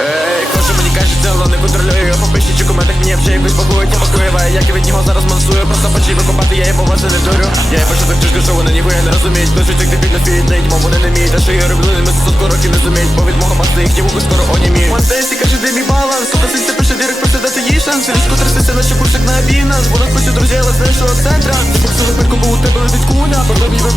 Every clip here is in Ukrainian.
Ей, кожен мені каже, це не контролюю? Його по чи коментах мені вже якось пакують, я макуєваю, як я від нього зараз мансую? Просто почти викопати, я їм вас не дурю. Я їм пишу так тяжко, що вони ніхуя не розуміють. Пишуть, як дебільно фітнить, мов вони не вміють. А що я роблю, ми сотку років не зуміють Бо від мого масти їхні вухи скоро оніміють. Мантесі каже, де мій баланс Сотаситься пише директ, просто дати їй шанс Різко трясеться, наче курсик на бінанс Вона хоче друзі, але з іншого центра Боксили пельку, бо у тебе летить куля Продав їй веб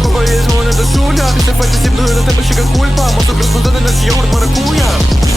я шуля Після файти зібною на тебе ще як кульпа. Мозок розбудений, наче йогурт маракуя.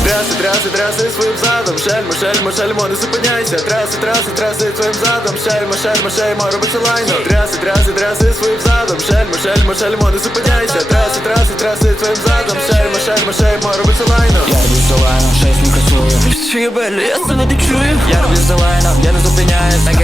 Тряси, тряси, тряси своїм задом. Шельмо, шельмо, шельмо, не зупиняйся. Тряси, тряси, тряси своїм задом. Шельмо, шельмо, шельмо, робиться лайно. Тряси, тряси, тряси своїм задом. Шельмо, шельмо, шельмо, не зупиняйся. Тряси, тряси, тряси своїм задом. Шельмо, шельмо, шельмо, робиться лайно. Я зелено, щось не касую Що я себе не чую Я не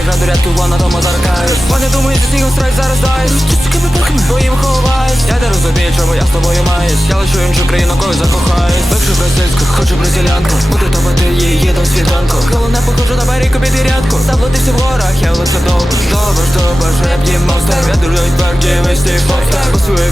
на рядку вона тому заркаюсь Вони думають, що снігом страйк зараз даюсь Ти такими пахами, бо їм ховаюсь. Я не розумію, чому я з тобою маюсь. Я лечу іншу країну, коли закохаюсь. Бившу бразильську, хочу бразилянку. Буду топати її до світанку. Головне похожу на баріку під рядку. Заблудився в горах, я лечу довго Довго, довго, реп їм монстр Я дивлюсь парки, весь цей постер Пасує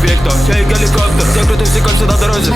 я як гелікоптер. Я крутив всі кольця на дорозі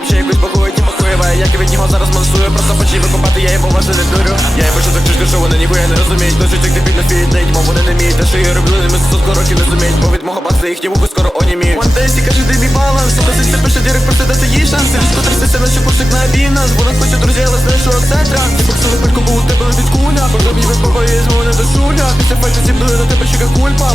мені вже якось пакують і макуєваю, як я від нього зараз мансую Просто почти викопати, я їм вас не дурю Я їм пишу так тяжко, що вони ніхуя не розуміють Пишуть, як дебільно фітнить, мов вони не вміють Та що я роблю, ми сотку років не зуміють Бо від мого баси їхні вухи скоро оніміють Мантесі каже, де мій баланс Сотаситься пише директ, просто дати їй шанс Різко трясеться, наче курсик на бінанс Вона хоче друзі, але з іншого центра Ті боксили пельку, бо у тебе летить куля Продав їй веб я змогу не до шуля Після файти зібною на тебе ще як кульпа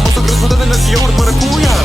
Мозок розбудений, наче йогурт маракуя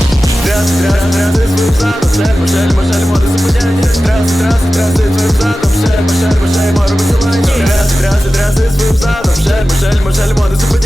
Башер, башер, башер, море западять Краси, краси, краси своїм задом Шер, башер, башер, море висилає Краси, краси, краси своїм задом Шер, башер, башер, море западять